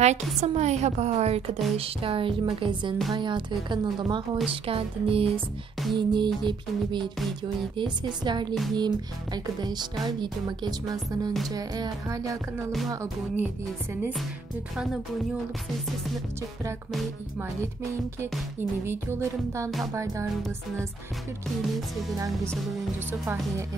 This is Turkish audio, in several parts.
Herkese merhaba arkadaşlar. Magazin Hayatı kanalıma hoş geldiniz. Yeni yepyeni bir video ile sizlerleyim. Arkadaşlar videoma geçmezden önce eğer hala kanalıma abone değilseniz lütfen abone olup ses sesini açık bırakmayı ihmal etmeyin ki yeni videolarımdan haberdar olasınız. Türkiye'nin sevilen güzel oyuncusu Fahriye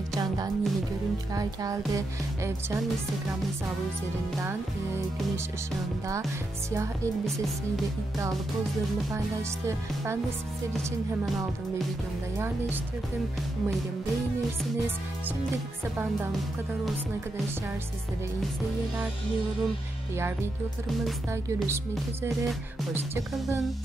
Evcen'den yeni görüntüler geldi. Evcen Instagram hesabı üzerinden e, güneş ışığında siyah elbisesiyle iddialı pozlarını paylaştı. Ben de sizler için hemen aldım ve videomda yerleştirdim. Umarım beğenirsiniz. Şimdilik ise benden bu kadar olsun arkadaşlar. Sizlere iyi seyirler diliyorum. Diğer videolarımızda görüşmek üzere. Hoşçakalın,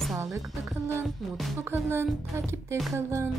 sağlıklı kalın, mutlu kalın, takipte kalın.